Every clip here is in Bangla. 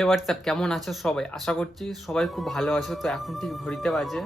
হে হোয়াটসঅ্যাপ কেমন আছো সবাই? আশা করছি সবাই খুব ভালো আছো। তো এখন ঠিক ঘড়িতে বাজে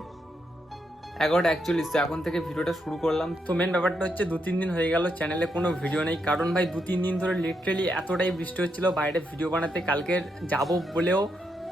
এগারোটা একচল্লিশ। তো এখন থেকে ভিডিওটা শুরু করলাম। তো মেন ব্যাপারটা হচ্ছে দু তিন দিন হয়ে গেল চ্যানেলে কোনো ভিডিও নেই। কারণ ভাই, দু তিন দিন ধরে লিটারেলি এতটাই বৃষ্টি হচ্ছিল, বাইরে ভিডিও বানাতে কালকে যাব বলেও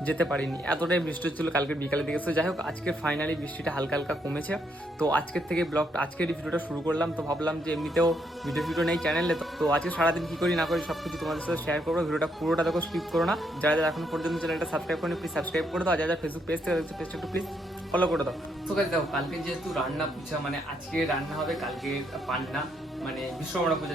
যেতে পারিনি। এতটাই বৃষ্টি হচ্ছিল কালকে বিকালের দিকে। তো যাই হোক, আজকে ফাইনালি বৃষ্টিটা হালকা হালকা কমেছে। তো আজকের থেকে ব্লগটা আজকের ভিডিওটা শুরু করলাম। তো ভাবলাম যে এমনিতেও ভিডিও ভিডিও নেই চ্যানেলে তো- আজকে সারাদিন কী করি না করি সব কিছু তোমাদের সাথে শেয়ার করব। ভিডিওটা পুরোটা দেখো স্কিপ করো না। যারা যারা এখন পর্যন্ত চ্যানেলটা সাবস্ক্রাইব করেনি প্লিজ সাবস্ক্রাইব করে দাও। যারা যারা ফেসবুক পেজ থেকে দেখছ পেজটা একটু প্লিজ ফলো করে দাও। তো কাজ দেখো, কালকে যেহেতু রান্না পূজা মানে আজকে রান্না হবে কালকে পান্না মানে বিশ্বকর্মা পূজা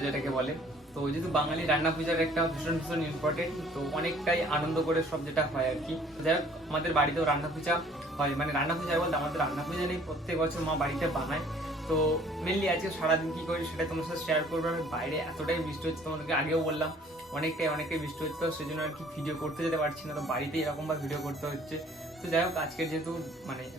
যেটাকে বলে। তো যেহেতু বাঙালি রান্না পূজার একটা ভীষণ ভীষণ ইম্পর্টেন্ট তো অনেকটাই আনন্দ করে সব যেটা হয় আর কি। যাই হোক, আমাদের বাড়িতেও রান্না পূজা হয়। মানে রান্না পূজা বলতে আমাদের রান্না পূজা নেই, প্রত্যেক বছর মা বাড়িতে বানায়। তো মেনলি আজকে সারাদিন কি করি সেটা তোমার সাথে শেয়ার করব। আমি বাইরে এতটাই বৃষ্টি হচ্ছে, তোমাদেরকে আগেও বললাম, অনেকটাই অনেকটাই বৃষ্টি হচ্ছে সেই জন্য আর কি ভিডিও করতে যেতে পারছি না। তো বাড়িতেই এরকমভাবে ভিডিও করতে হচ্ছে। তো যাই হোক, আজকের যেহেতু মানে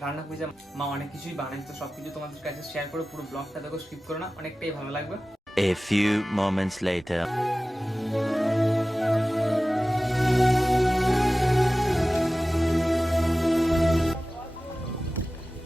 রান্না পূজা, মা অনেক কিছুই বানায়, তো সব কিছু তোমাদের কাছে শেয়ার করে পুরো ব্লগটা দেখো স্কিপ করো না, অনেকটাই ভালো লাগবে। A few moments later.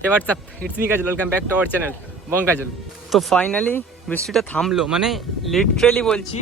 Hey what's up it's me Kajal welcome back to our channel Bong Kajal তো ফাইনালি বৃষ্টিটা থামলো। মানে লিটারেলি বলছি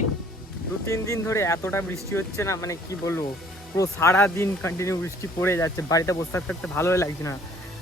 দু তিন দিন ধরে এতটা বৃষ্টি হচ্ছে না মানে কি বলব? পুরো সারা দিন কন্টিনিউ বৃষ্টি পড়ে যাচ্ছে বাড়িতে বসে থাকতে থাকতে ভালোই লাগছে না।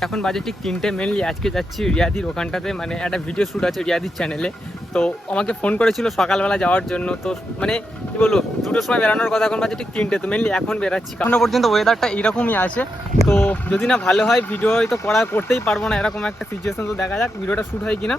এখন বাজে ঠিক তিনটে মেনলি আজকে যাচ্ছি রিয়াদির ওখানটাতে মানে একটা ভিডিও শ্যুট আছে রিয়াদির চ্যানেলে তো আমাকে ফোন করেছিল সকালবেলা যাওয়ার জন্য, তো মানে কি বলব, দুটোর সময় বেরানোর কথা, এখন বাজে ঠিক তিনটে, তো মেনলি এখন বেরাচ্ছি। এখনও পর্যন্ত ওয়েদারটা এরকমই আছে, তো যদি না ভালো হয় ভিডিও হয়তো করা, করতেই পারব না, এরকম একটা সিচুয়েশন তো দেখা যাক ভিডিওটা শ্যুট হয় কিনা।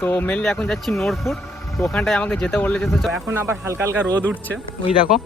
তো মেনলি এখন যাচ্ছি নোরপুর, তো ওখানটায় আমাকে যেতে বললে যেতে। এখন আবার হালকা হালকা রোদ উঠছে। ওই দেখো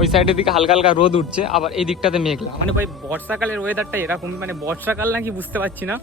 ওই সাইডের দিকে হালকা হালকা রোদ উঠছে আবার এই দিকটাতে মেঘলা। মানে ভাই বর্ষাকালের ওয়েদারটা এরকম মানে বর্ষাকাল নাকি বুঝতে পারছি না।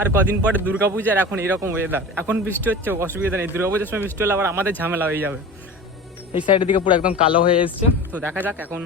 আর কদিন পরে দুর্গাপূজার এখন এরকম ওয়েদার এখন বৃষ্টি হচ্ছে অসুবিধা নেই। দুর্গাপূজার সময় বৃষ্টি হলে আবার আমাদের ঝামেলা হয়ে যাবে। এই সাইডের দিকে পুরো একদম কালো হয়ে এসছে। তো দেখা যাক এখন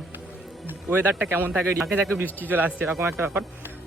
ওয়েদারটা কেমন থাকে। যাকে যাকে বৃষ্টি চলে আসছে এরকম একটা ব্যাপার।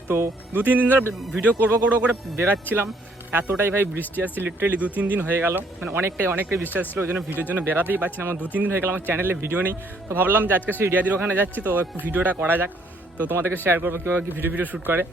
তো দু তিন দিন ধরে ভিডিও করব করব করে বেরাচ্ছিলাম এতটাই ভাই বৃষ্টি আসছে লিটারেলি দু, তিন দিন হয়ে গেল। মানে অনেকটাই অনেকটাই বৃষ্টি আসছিল, ওই জন্য ভিডিওর জন্য বেরাতেই পারছি না। আমার দু, তিন দিন হয়ে গেল, আমার চ্যানেলে ভিডিও নেই। তো ভাবলাম যে আজকে সেই রিয়াদির ওখানে যাচ্ছি, তো একটু ভিডিওটা করা যাক। তো তোমাদেরকে শেয়ার করব কীভাবে কি ভিডিও ভিডিও শ্যুট করে।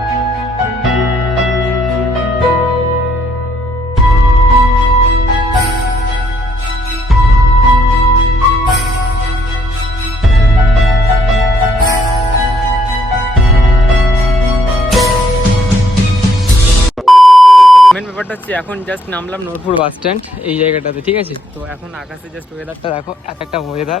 ব্যাপারটা হচ্ছে এখন জাস্ট নামলাম নোরপুর বাস স্ট্যান্ড এই জায়গাটাতে, ঠিক আছে? তো এখন আকাশে জাস্ট ওয়েদারটা দেখো, এক একটা ওয়েদার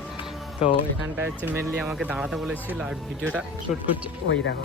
তো এখানটা হচ্ছে মেনলি আমাকে দাঁড়াতে বলেছিল আর ভিডিওটা শ্যুট করছে, ওই দেখো।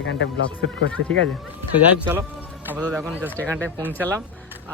এখানটায় ব্লগ শ্যুট করছে, ঠিক আছে? তো যাই চলো। আপাতত এখন জাস্ট এখানটায় পৌঁছালাম।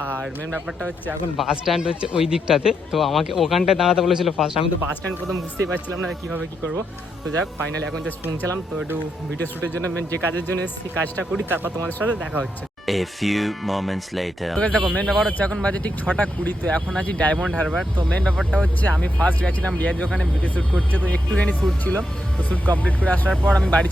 আর মেন ব্যাপারটা হচ্ছে এখন বাস স্ট্যান্ড হচ্ছে ওই দিকটাতে। তো আমাকে ওখানটায় দাঁড়াতে বলেছিল ফার্স্ট আমি তো বাস স্ট্যান্ড প্রথম বুঝতেই পারছিলাম না কীভাবে কী করব। তো যাক ফাইনালি এখন জাস্ট পৌঁছালাম। তো একটু ভিডিও শ্যুটের জন্য মেন যে কাজের জন্য সেই কাজটা করি, তারপর তোমাদের সাথে দেখা হচ্ছে। A few moments later. তো দেখো মেন ব্যাপার হচ্ছে এখন বাজে ঠিক ছটা কুড়ি, তো এখন আছি ডায়মন্ড হারবার তো মেন ব্যাপারটা হচ্ছে আমি ফার্স্ট গেছিলাম রিয়াজ ওখানে ভিডিও শ্যুট করছে তো একটুখানি শ্যুট ছিল। তো শ্যুট কমপ্লিট করে আসার পর আমি বাড়ি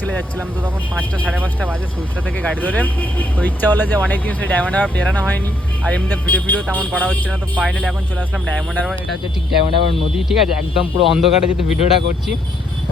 চলে যাচ্ছিলাম, তো তখন পাঁচটা সাড়ে পাঁচটা বাজে সুরসা থেকে গাড়ি ধরে। তো ইচ্ছা হলো যে অনেক দিন সে ডায়মন্ড হারবার বেরানো হয়নি। আর এমনিতে ভিডিও ভিডিও তেমন করা হচ্ছে না, তো ফাইনালি এখন চলে আসলাম ডায়মন্ড হারবার এটা হচ্ছে ঠিক ডায়মন্ড হারবার নদী, ঠিক আছে? একদম পুরো অন্ধকারে যেহেতু ভিডিওটা করছি।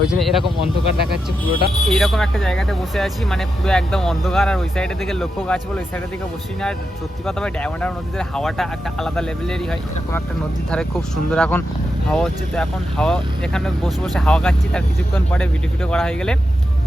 ওই জন্য এরকম অন্ধকার দেখাচ্ছে পুরোটা। এইরকম একটা জায়গাতে বসে আছি মানে পুরো একদম অন্ধকার, আর ওই সাইডের দিকে লক্ষ্য গাছ বলে ওই সাইডের দিকে বসি না, আর সত্যি কথা ভাই ডায়মন্ড হারবার নদীতে হাওয়াটা একটা আলাদা লেভেলেরই হয়। এরকম একটা নদীর ধারে খুব সুন্দর এখন হাওয়া হচ্ছে, তো এখন হাওয়া, এখানে বসে বসে হাওয়া খাচ্ছি, তার কিছুক্ষণ পরে ভিডিও ভিডিও করা হয়ে গেলে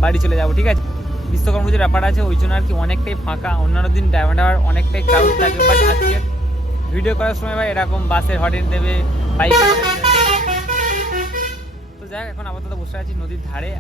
বাড়ি চলে যাব, ঠিক আছে? বিশ্বকর্ম পুজোর ব্যাপার আছে, ওই জন্য আর কি অনেকটাই ফাঁকা, অন্যান্য দিন ডায়মন্ড হারবার অনেকটাই ক্রাউড থাকে বাট আজকে ভিডিও করার সময় ভাই এরকম বাসের হর্ন দেবে বাইক হোক, এখন আপাতত বসে আছি নদীর ধারে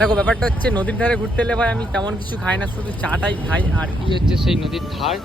দেখো ব্যাপারটা হচ্ছে নদীর ধারে ঘুরতে এলে ভাই আমি তেমন কিছু খাই না শুধু চাটাই খাই আর এই হচ্ছে সেই নদীর ধার।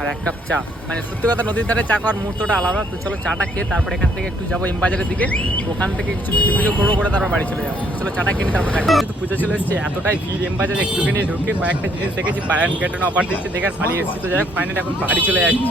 আর এক কাপ চা। মানে সত্যি কথা নদীর ধারে চা খাওয়ার মুহূর্তটা আলাদা। তো চলো চাটা খেয়ে তারপর এখান থেকে একটু যাব এমবাজারের দিকে। ওখান থেকে কিছু পুজো পুজো করব করে তারপর বাড়ি চলে যাব। চলো চাটা কিনে তারপর যেহেতু পুজো চলে এসেছে, এতটাই ভিড় এমবাজারে একটুখানি ঢুকে কয়েকটা জিনিস দেখেছি। বায়ান গেটন অফার দিচ্ছে দেখে আর এসেছি। তো যাই হোক ফাইনালি এখন বাড়ি চলে যাচ্ছি।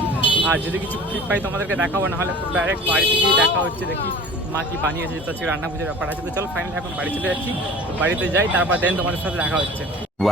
আর যদি কিছু ক্লিপ পাই তোমাদেরকে দেখাবো না হলে ডাইরেক্ট বাড়ি থেকেই দেখা হচ্ছে। দেখি মা কি বানিয়েছে তো আজকে রান্না পুজোর ব্যাপার আছে। তো চলো ফাইনালি এখন বাড়ি চলে যাচ্ছি। তো বাড়িতে যাই, তারপর দেন তোমাদের সাথে দেখা হচ্ছে।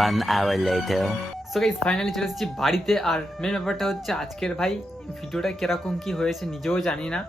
One hour later. So guys finally চলে এসেছি বাড়িতে। আর মেন ব্যাপারটা হচ্ছে আজকের ভাই, ভিডিওটা কীরকম, কি হয়েছে নিজেও জানি না।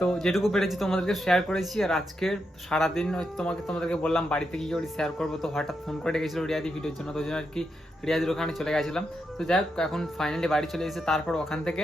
তো যেটুকু পেরেছি তোমাদেরকে শেয়ার করেছি। আর আজকের সারাদিন তোমাকে, তোমাদেরকে বললাম বাড়িতে কি করে শেয়ার করব। তো হঠাৎ ফোন করে গেছিল রিয়াদি ভিডিওর জন্য, তো আর কি রিয়াদির ওখানে চলে গেছিলাম। তো যাই হোক, এখন ফাইনালি বাড়ি চলে এসেছে, তারপর ওখান থেকে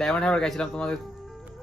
ডায়মন্ড হারবার গেছিলাম তোমাদের,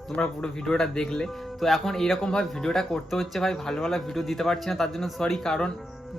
তোমরা পুরো ভিডিওটা দেখলে। তো এখন এইরকম ভাবে ভিডিওটা করতে হচ্ছে ভাই, ভালো ভালো ভিডিও দিতে পারছি না, তার জন্য সরি কারণ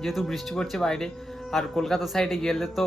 যেহেতু বৃষ্টি পড়ছে বাইরে, আর কলকাতা সাইডে গেলে তো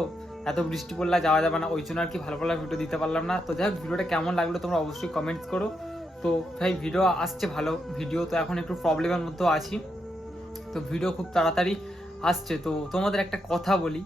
এত বৃষ্টি পড়লে যাওয়া যাবে না। ওই জন্য আর কি ভালো ভালো ভিডিও দিতে পারলাম না। তো যাই হোক ভিডিওটা কেমন লাগল তোমরা অবশ্যই কমেন্টস করো। তো ভাই ভিডিও আসছে ভালো। ভিডিও তো এখন একটু প্রবলেমের মধ্যেও আছি। তো ভিডিও খুব তাড়াতাড়ি আসছে। তো তোমাদের একটা কথা বলি।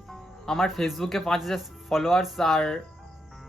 আমার ফেসবুকে পাঁচ হাজার ফলোয়ার্স আর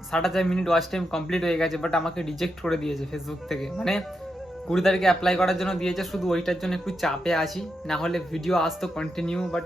ষাট হাজার মিনিট ওয়াচ টাইম কমপ্লিট হয়ে গেছে বাট আমাকে রিজেক্ট করে দিয়েছে ফেসবুক থেকে। মানে কুড়ি তারিখে অ্যাপ্লাই করার জন্য দিয়েছে, শুধু ওইটার জন্য একটু চাপে আছি। না হলে ভিডিও আসতো কন্টিনিউ বাট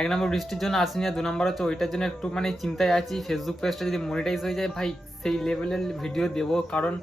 এক নম্বর বৃষ্টির জন্য আসেনি আর দু নম্বর হচ্ছে ওইটার জন্য একটু মানে চিন্তায় আছি। ফেসবুক পেজটা যদি মনিটাইজ হয়ে যায়, ভাই সেই লেভেলের ভিডিও দেবো। কারণ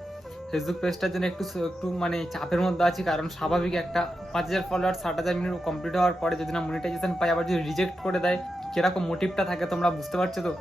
ফেসবুক পেজটার জন্য একটু একটু মানে চাপের মধ্যে আছি। কারণ স্বাভাবিক একটা পাঁচ হাজার ফলোয়ার ষাট হাজার মিনিট কমপ্লিট হওয়ার পরে যদি না মনিটাইজেশন পাই, আবার যদি রিজেক্ট করে দেয়, কীরকম মোটিভটা থাকে তোমরা বুঝতে পারছ তো?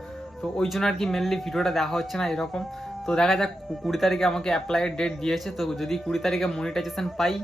তো ওই জন্য আর কি মেনলি ভিডিওটা দেখা হচ্ছে না এরকম। তো দেখা যাক কুড়ি তারিখে আমাকে অ্যাপ্লাইয়ের ডেট দিয়েছে। তো যদি কুড়ি তারিখে মনিটাইজেশন পাই,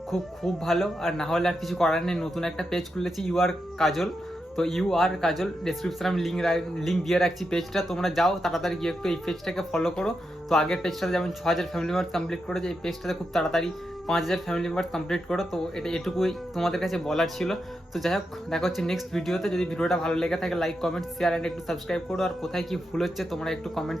খুব খুব ভালো। আর না হলে আর কিছু করার নেই। নতুন একটা পেজ খুলেছি ইউ আর কাজল তো ইউ আর কাজল ডিসক্রিপশনে আমি লিঙ্ক লিঙ্ক দিয়ে রাখছি পেজটা তোমরা যাও, তাড়াতাড়ি গিয়ে একটু এই পেজটাকে ফলো করো। তো আগের পেজটাতে যেমন ছ হাজার ফ্যামিলি মেম্বার কমপ্লিট করেছে, এই পেজটাতে খুব তাড়াতাড়ি পাঁচ হাজার ফ্যামিলি মেম্বার কমপ্লিট করো। তো এটা এটুকুই তোমাদের কাছে বলার ছিল। তো যাই হোক, দেখা হচ্ছে নেক্সট ভিডিওতে যদি ভিডিওটা ভালো লেগে থাকে লাইক কমেন্ট শেয়ার অ্যান্ড একটু সাবস্ক্রাইব করো। আর কোথায় কী ভুল হচ্ছে তোমরা একটু কমেন্ট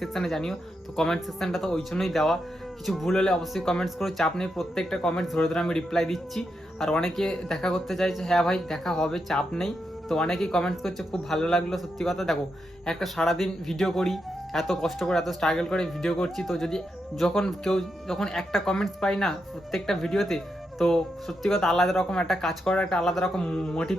সেকশানে জানিও। তো কমেন্ট সেকশনটা তো ওই জন্যই দেওয়া। কিছু ভুল হলে অবশ্যই কমেন্টস করো, চাপ নেই। প্রত্যেকটা কমেন্ট ধরে ধরে আমি রিপ্লাই দিচ্ছি। আর অনেকে দেখা করতে চাইছে হ্যাঁ ভাই, দেখা হবে, চাপ নেই। তো অনেকেই কমেন্টস করছে, খুব ভালো লাগল সত্যি কথা। দেখো, একটা সারাদিন ভিডিও করি, এত কষ্ট করে, এত স্ট্রাগল করে ভিডিও করছি, তো যদি যখন কেউ, যখন একটা কমেন্টস পাই না প্রত্যেকটা ভিডিওতে তো সত্যি কথা আলাদা রকম একটা কাজ করার একটা আলাদা রকম মোটিভ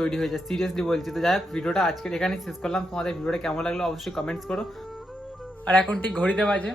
তৈরি হয়ে যায় সিরিয়াসলি বলছি। তো যাই হোক ভিডিওটা আজকের এখানেই শেষ করলাম। তোমাদের ভিডিওটা কেমন লাগল অবশ্যই কমেন্টস করো। আর এখন ঠিক ঘড়িতে বাজে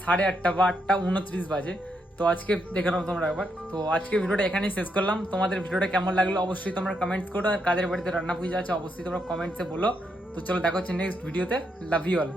সাড়ে আটটা বা আটটা উনত্রিশ বাজে। তো আজকে দেখে নাও তোমরা একবার। তো আজকে ভিডিওটা এখানেই শেষ করলাম। তোমাদের ভিডিওটা কেমন লাগল অবশ্যই তোমরা কমেন্টস করো। আর কাদের বাড়িতে রান্না পুজো আছে অবশ্যই তোমরা কমেন্টসে বলো। তো চলো দেখা হচ্ছে নেক্সট ভিডিওতে লাভ ইউ অল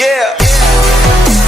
Yeah.